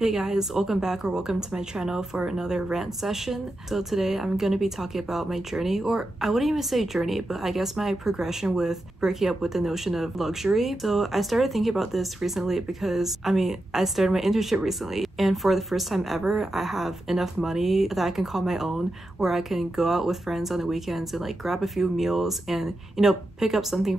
Hey guys, welcome back or welcome to my channel for another rant session. So today I'm going to be talking about my journey, or I wouldn't even say journey, but I guess my progression with breaking up with the notion of luxury. So I started thinking about this recently because, I mean, I started my internship recently and for the first time ever, I have enough money that I can call my own where I can go out with friends on the weekends and like grab a few meals and, you know, pick up something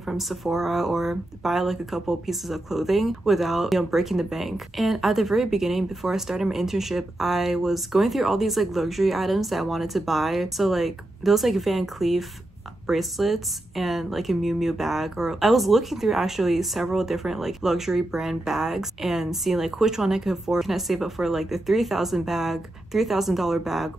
from Sephora or buy like a couple pieces of clothing without, you know, breaking the bank. And at the very beginning, before I started my internship, I was going through all these like luxury items that I wanted to buy. So like those like Van Cleef bracelets and like a Miu Miu bag or I was looking through actually several different like luxury brand bags and seeing like which one I could afford. Can I save up for like the 3000 bag, $3,000 bag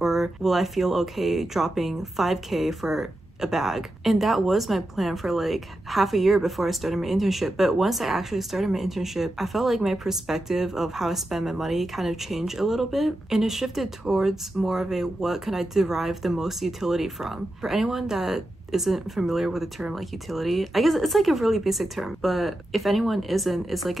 or will I feel okay dropping 5k for a bag. And that was my plan for like half a year before I started my internship. But once I actually started my internship, I felt like my perspective of how I spend my money kind of changed a little bit. And it shifted towards more of a what can I derive the most utility from. For anyone that isn't familiar with the term like utility, I guess it's like a really basic term, but if anyone isn't, it's like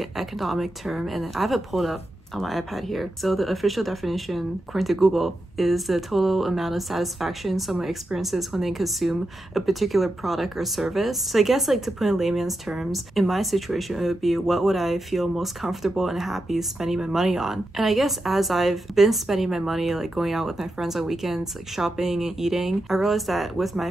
an economic term and I have it pulled up on my iPad here. So the official definition, according to Google, is the total amount of satisfaction someone experiences when they consume a particular product or service. So I guess like to put in layman's terms, in my situation, it would be what would I feel most comfortable and happy spending my money on? And I guess as I've been spending my money, like going out with my friends on weekends, like shopping and eating, I realized that with my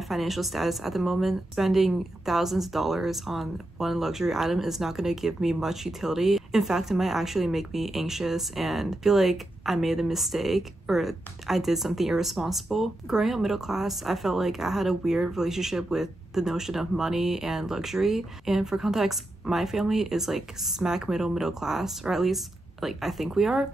financial status at the moment, spending thousands of dollars on one luxury item is not going to give me much utility. In fact, it might actually make me anxious and feel like I made a mistake or I did something irresponsible. Growing up middle class, I felt like I had a weird relationship with the notion of money and luxury. And for context, my family is like smack middle middle class, or at least like I think we are.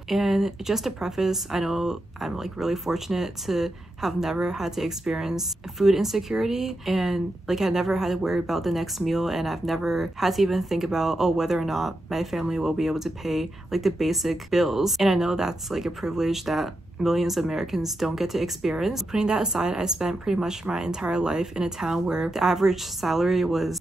And just to preface, I know I'm like really fortunate to have never had to experience food insecurity and like I never had to worry about the next meal and I've never had to even think about oh whether or not my family will be able to pay like the basic bills. And I know that's like a privilege that millions of Americans don't get to experience. Putting that aside, I spent pretty much my entire life in a town where the average salary was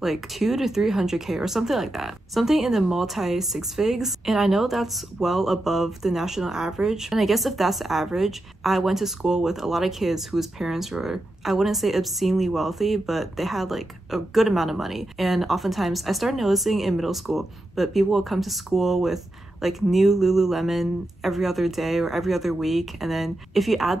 like two to 300k or something like that. Something in the multi six figs. And I know that's well above the national average. And I guess if that's the average, I went to school with a lot of kids whose parents were I wouldn't say obscenely wealthy, but they had like a good amount of money. And oftentimes I started noticing in middle school, but people will come to school with like new Lululemon every other day or every other week. And then if you add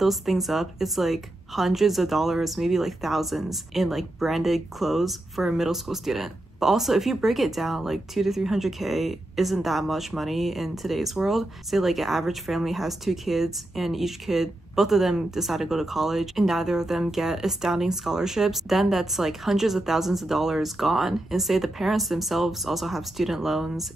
those things up, it's like hundreds of dollars, maybe like thousands in like branded clothes for a middle school student. But also, if you break it down, like two to 300k isn't that much money in today's world. Say, like, an average family has two kids, and each kid both of them decide to go to college and neither of them get astounding scholarships, then that's like hundreds of thousands of dollars gone. And say the parents themselves also have student loans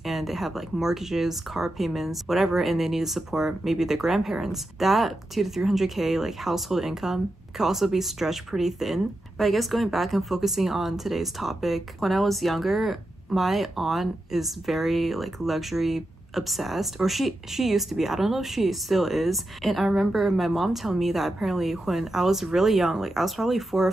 and they have like mortgages, car payments, whatever, and they need to support maybe their grandparents. That two to 300k like household income could also be stretched pretty thin. But I guess going back and focusing on today's topic, when I was younger, my aunt is very like luxury obsessed or she she used to be i don't know if she still is and i remember my mom telling me that apparently when i was really young like i was probably four or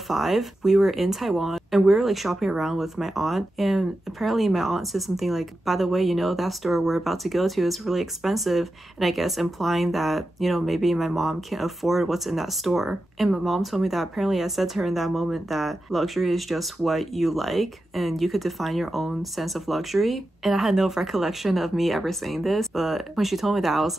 five we were in taiwan and we were like shopping around with my aunt and apparently my aunt said something like by the way you know that store we're about to go to is really expensive and i guess implying that you know maybe my mom can't afford what's in that store. And my mom told me that apparently i said to her in that moment that luxury is just what you like and you could define your own sense of luxury. And i had no recollection of me ever saying this, but when she told me that, I was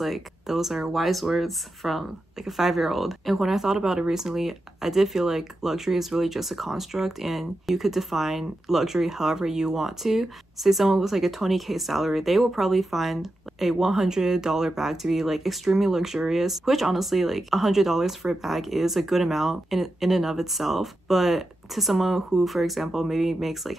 like, those are wise words from like a five year old. And when I thought about it recently, I did feel like luxury is really just a construct and you could define luxury however you want to. Say someone with like a 20k salary, they will probably find a $100 bag to be like extremely luxurious, which honestly, like $100 for a bag is a good amount in, in and of itself. But to someone who, for example, maybe makes like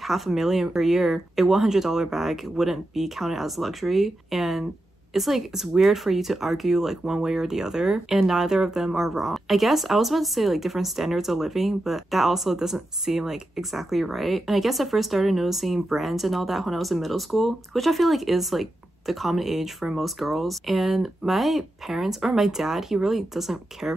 half a million per year, a $100 bag wouldn't be counted as luxury. And it's like it's weird for you to argue like one way or the other and neither of them are wrong. I guess i was about to say like different standards of living but that also doesn't seem like exactly right. And i guess i first started noticing brands and all that when i was in middle school which i feel like is like the common age for most girls. And my parents or my dad, he really doesn't care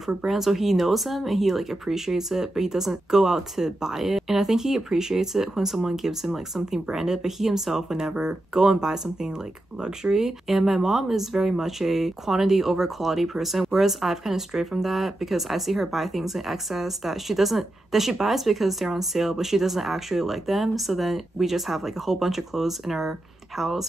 for brands. So he knows them and he like appreciates it, but he doesn't go out to buy it. And I think he appreciates it when someone gives him like something branded, but he himself would never go and buy something like luxury. And my mom is very much a quantity over quality person, whereas I've kind of strayed from that because I see her buy things in excess that she doesn't that she buys because they're on sale, but she doesn't actually like them. So then we just have like a whole bunch of clothes in our house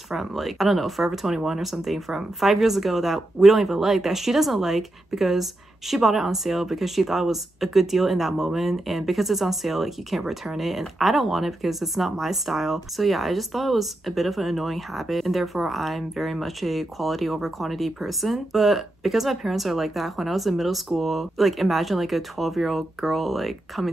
from like I don't know Forever 21 or something from 5 years ago that we don't even like that she doesn't like because she bought it on sale because she thought it was a good deal in that moment and because it's on sale like you can't return it and I don't want it because it's not my style. So yeah, I just thought it was a bit of an annoying habit and therefore I'm very much a quality over quantity person. But because my parents are like that, when I was in middle school, like imagine like a 12 year old girl like coming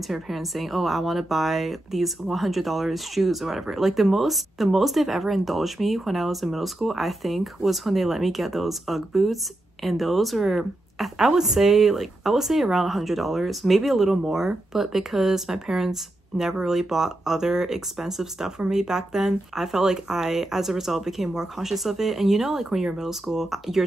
to her parents saying, "Oh, I want to buy these $100 shoes or whatever." Like the most the most they've ever indulged me when I was in middle school, I think, was when they let me get those UGG boots and those were I, would say like I would say around a hundred dollars, maybe a little more. But because my parents never really bought other expensive stuff for me back then. I felt like I, as a result, became more conscious of it. And you know, like when you're in middle school, you're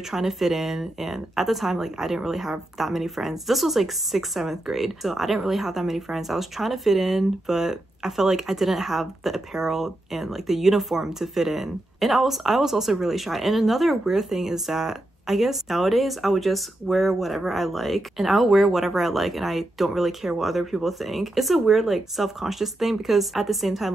trying to fit in. And at the time, like I didn't really have that many friends. This was like sixth, seventh grade. So I didn't really have that many friends. I was trying to fit in, but I felt like I didn't have the apparel and like the uniform to fit in. And I was I was also really shy. And another weird thing is that I guess nowadays I would just wear whatever I like and I'll wear whatever I like and I don't really care what other people think. It's a weird like self-conscious thing because at the same time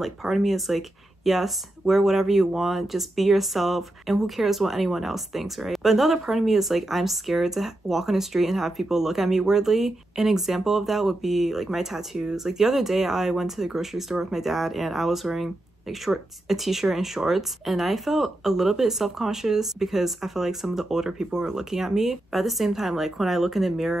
like part of me is like yes, wear whatever you want, just be yourself, and who cares what anyone else thinks, right? But another part of me is like, I'm scared to walk on the street and have people look at me weirdly. An example of that would be like my tattoos. Like the other day, I went to the grocery store with my dad and I was wearing like short a t-shirt and shorts. And i felt a little bit self-conscious because i felt like some of the older people were looking at me. But at the same time like when i look in the mirror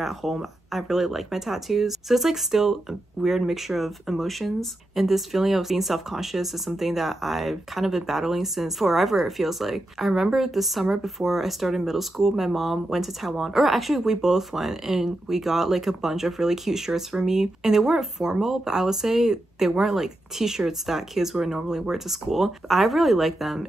at home I really like my tattoos. So it's like still a weird mixture of emotions. And this feeling of being self conscious is something that I've kind of been battling since forever, it feels like. I remember the summer before I started middle school, my mom went to Taiwan, or actually, we both went and we got like a bunch of really cute shirts for me. And they weren't formal, but I would say they weren't like t-shirts that kids would normally wear to school. I really like them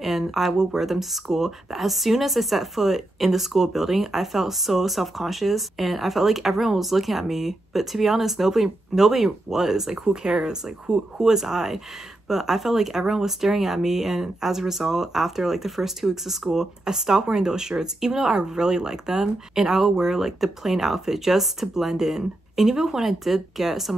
and I would wear them to school. But as soon as I set foot in the school building, I felt so self-conscious and I felt like everyone was looking at me. But to be honest, nobody nobody was. Like who cares? Like who who was I? But I felt like everyone was staring at me and as a result, after like the first two weeks of school, I stopped wearing those shirts, even though I really like them. And I would wear like the plain outfit just to blend in and even when I did get some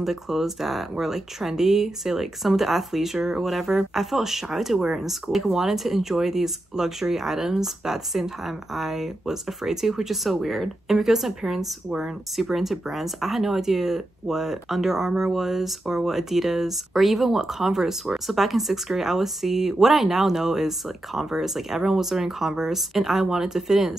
of the clothes that were like trendy, say like some of the athleisure or whatever, I felt shy to wear it in school. Like wanted to enjoy these luxury items, but at the same time I was afraid to, which is so weird. And because my parents weren't super into brands, I had no idea what Under Armour was or what Adidas or even what Converse were. So back in sixth grade, I would see what I now know is like Converse. Like everyone was wearing Converse and I wanted to fit in.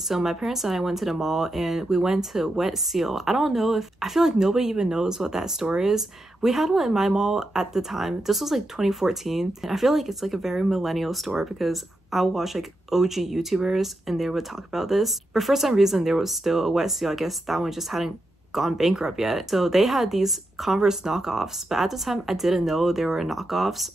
So my parents and I went to the mall and we went to Wet Seal. I don't know if I feel like nobody even knows what that store is. We had one in my mall at the time. This was like 2014. And I feel like it's like a very millennial store because I would watch like OG YouTubers and they would talk about this. But for some reason, there was still a Wet Seal. I guess that one just hadn't gone bankrupt yet. So they had these Converse knockoffs, but at the time I didn't know they were knockoffs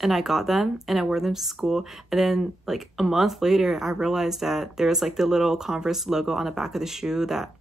and I got them and I wore them to school. And then like a month later, I realized that there's like the little Converse logo on the back of the shoe that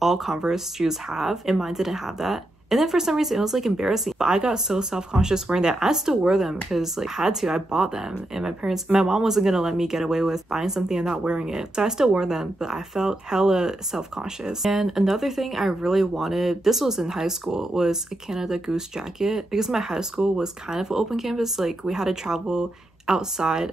all Converse shoes have and mine didn't have that. And then for some reason, it was like embarrassing. But I got so self conscious wearing that. I still wore them because like I had to. I bought them, and my parents, my mom wasn't gonna let me get away with buying something and not wearing it. So I still wore them, but I felt hella self conscious. And another thing I really wanted, this was in high school, was a Canada Goose jacket because my high school was kind of open campus. Like we had to travel outside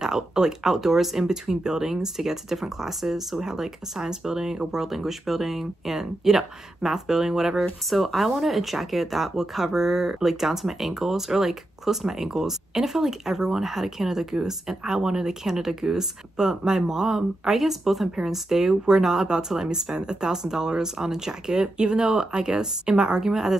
out like outdoors in between buildings to get to different classes. So we had like a science building a world language building and you know math building whatever. So i wanted a jacket that would cover like down to my ankles or like close to my ankles. And it felt like everyone had a canada goose and i wanted a canada goose. But my mom i guess both my parents they were not about to let me spend a thousand dollars on a jacket even though i guess in my argument at the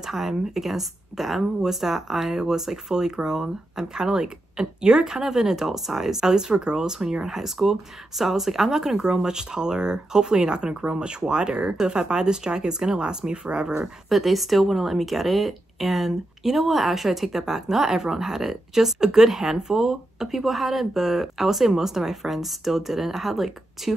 time against them was that i was like fully grown. I'm kind of like and you're kind of an adult size, at least for girls when you're in high school. So I was like, I'm not gonna grow much taller. Hopefully, you're not gonna grow much wider. So if I buy this jacket, it's gonna last me forever. But they still wouldn't let me get it. And you know what? Actually, I take that back. Not everyone had it. Just a good handful of people had it, but I would say most of my friends still didn't. I had like two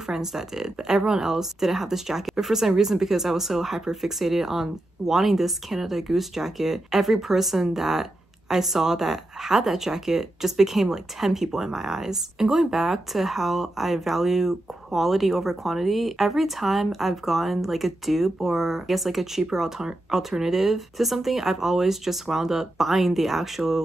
friends that did, but everyone else didn't have this jacket. But for some reason, because I was so hyper fixated on wanting this Canada Goose jacket, every person that I saw that had that jacket just became like 10 people in my eyes. And going back to how I value quality over quantity, every time I've gotten like a dupe or I guess like a cheaper alter- alternative to something, I've always just wound up buying the actual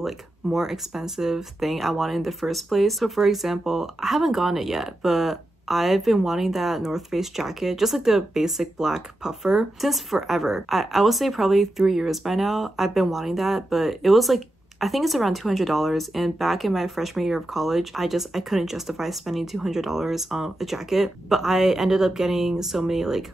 like more expensive thing I wanted in the first place. So for example, I haven't gotten it yet, but I've been wanting that North Face jacket, just like the basic black puffer, since forever. I, I would say probably three years by now. I've been wanting that, but it was like I think it's around $200 and back in my freshman year of college I just I couldn't justify spending $200 on a jacket but I ended up getting so many like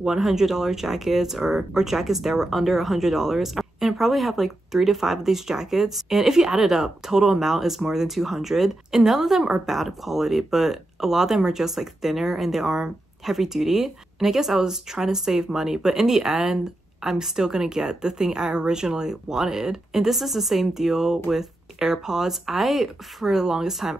$100 jackets or or jackets that were under $100 and probably have like three to five of these jackets and if you add it up total amount is more than 200 and none of them are bad of quality but a lot of them are just like thinner and they aren't heavy duty and I guess I was trying to save money but in the end I'm still gonna get the thing I originally wanted. And this is the same deal with AirPods. I, for the longest time,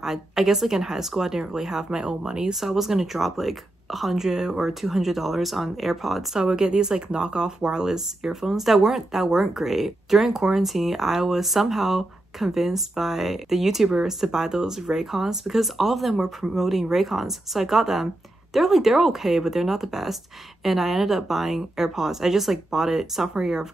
I, I guess like in high school, I didn't really have my own money. So I was gonna drop like hundred or two hundred dollars on AirPods. So I would get these like knockoff wireless earphones that weren't that weren't great. During quarantine, I was somehow convinced by the YouTubers to buy those Raycons because all of them were promoting Raycons. So I got them they're like they're okay but they're not the best and i ended up buying airpods i just like bought it sophomore year of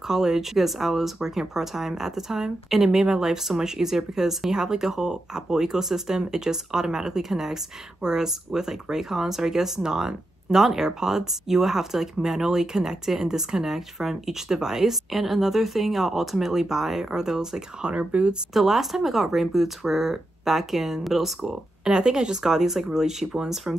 college because i was working part-time at the time and it made my life so much easier because you have like the whole apple ecosystem it just automatically connects whereas with like raycons or i guess non non AirPods, you will have to like manually connect it and disconnect from each device. And another thing I'll ultimately buy are those like hunter boots. The last time I got rain boots were back in middle school. And I think I just got these like really cheap ones from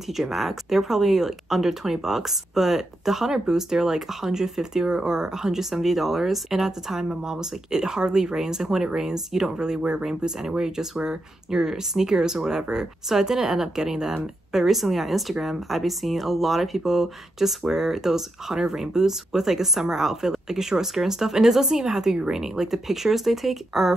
TJ Maxx. They're probably like under 20 bucks, but the Hunter boots, they're like 150 or, or 170 dollars. And at the time, my mom was like, it hardly rains. Like when it rains, you don't really wear rain boots anyway. You just wear your sneakers or whatever. So I didn't end up getting them. But recently on Instagram, I've been seeing a lot of people just wear those Hunter rain boots with like a summer outfit, like a short skirt and stuff. And it doesn't even have to be raining. Like the pictures they take are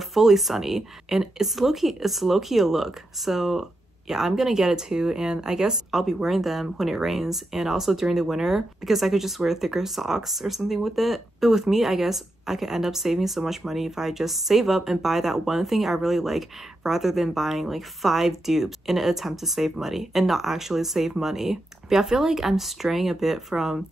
fully sunny, and it's low key. It's low key a look. So yeah, I'm gonna get it too, and I guess I'll be wearing them when it rains and also during the winter because I could just wear thicker socks or something with it. But with me, I guess I could end up saving so much money if I just save up and buy that one thing I really like rather than buying like five dupes in an attempt to save money and not actually save money. But I feel like I'm straying a bit from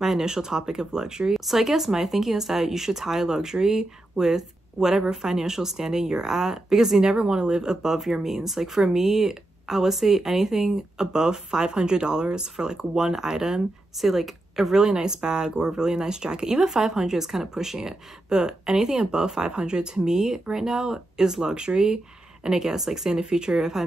my initial topic of luxury. So I guess my thinking is that you should tie luxury with whatever financial standing you're at because you never want to live above your means. Like for me, I would say anything above $500 for like one item, say like a really nice bag or a really nice jacket. Even 500 is kind of pushing it, but anything above 500 to me right now is luxury. And I guess like say in the future, if I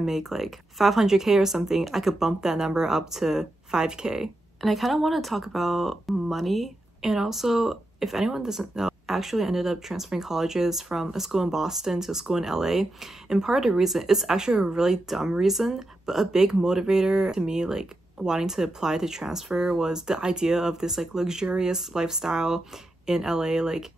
make like 500k or something, I could bump that number up to 5k. And I kind of want to talk about money. And also, if anyone doesn't know, actually ended up transferring colleges from a school in Boston to a school in LA. And part of the reason, it's actually a really dumb reason, but a big motivator to me, like wanting to apply to transfer was the idea of this like luxurious lifestyle in LA. Like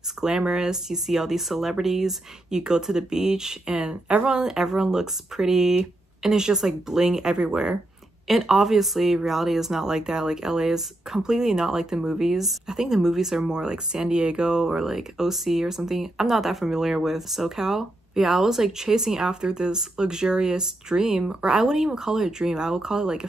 it's glamorous, you see all these celebrities, you go to the beach and everyone everyone looks pretty and it's just like bling everywhere. And obviously, reality is not like that. Like, LA is completely not like the movies. I think the movies are more like San Diego or like OC or something. I'm not that familiar with SoCal. But yeah, I was like chasing after this luxurious dream, or I wouldn't even call it a dream. I would call it like a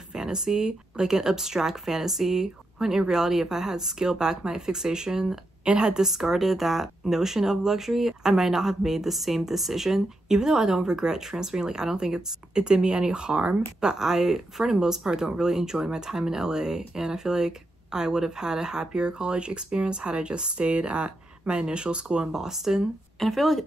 fantasy, like an abstract fantasy. When in reality, if I had scaled back my fixation, and had discarded that notion of luxury, I might not have made the same decision. Even though I don't regret transferring, like I don't think it's it did me any harm, but I for the most part don't really enjoy my time in LA and I feel like I would have had a happier college experience had I just stayed at my initial school in Boston. And I feel like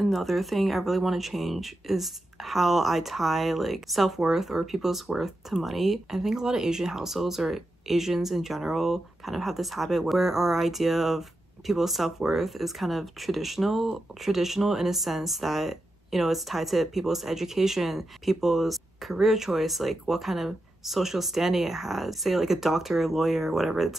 another thing I really want to change is how I tie like self-worth or people's worth to money. I think a lot of Asian households or Asians in general kind of have this habit where our idea of people's self-worth is kind of traditional traditional in a sense that you know, it's tied to people's education, people's career choice, like what kind of social standing it has. Say like a doctor, a lawyer, whatever. It's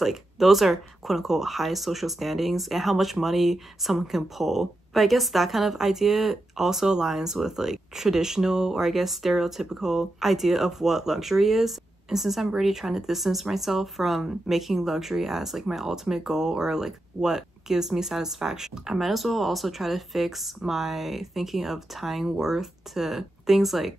like those are quote unquote high social standings and how much money someone can pull. But I guess that kind of idea also aligns with like traditional or I guess stereotypical idea of what luxury is. And since I'm already trying to distance myself from making luxury as like my ultimate goal or like what gives me satisfaction, I might as well also try to fix my thinking of tying worth to things like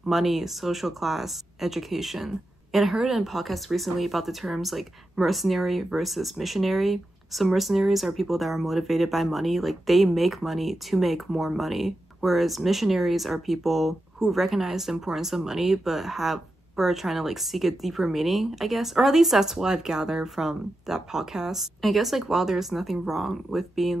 money, social class, education. And I heard in podcasts recently about the terms like mercenary versus missionary. So mercenaries are people that are motivated by money, like they make money to make more money. Whereas missionaries are people who recognize the importance of money but have or trying to like seek a deeper meaning, I guess. Or at least that's what I've gathered from that podcast. I guess like while there's nothing wrong with being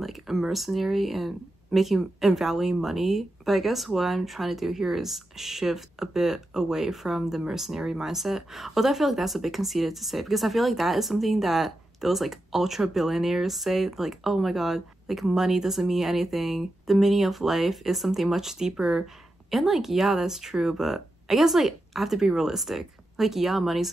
like a mercenary and making and valuing money, but I guess what I'm trying to do here is shift a bit away from the mercenary mindset. Although I feel like that's a bit conceited to say because I feel like that is something that those like ultra billionaires say like oh my god like money doesn't mean anything the meaning of life is something much deeper and like yeah that's true but I guess like I have to be realistic. Like yeah, money's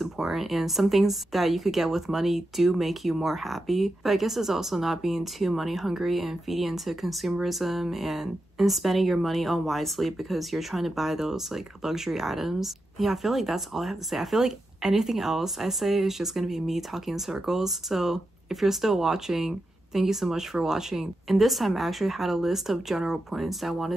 important and some things that you could get with money do make you more happy. But I guess it's also not being too money hungry and feeding into consumerism and and spending your money unwisely because you're trying to buy those like luxury items. Yeah, I feel like that's all I have to say. I feel like anything else I say is just gonna be me talking in circles. So if you're still watching, Thank you so much for watching. And this time I actually had a list of general points that I wanted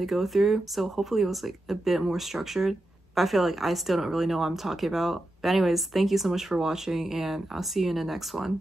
to go through. So hopefully it was like a bit more structured. I feel like I still don't really know what I'm talking about. But anyways, thank you so much for watching and I'll see you in the next one.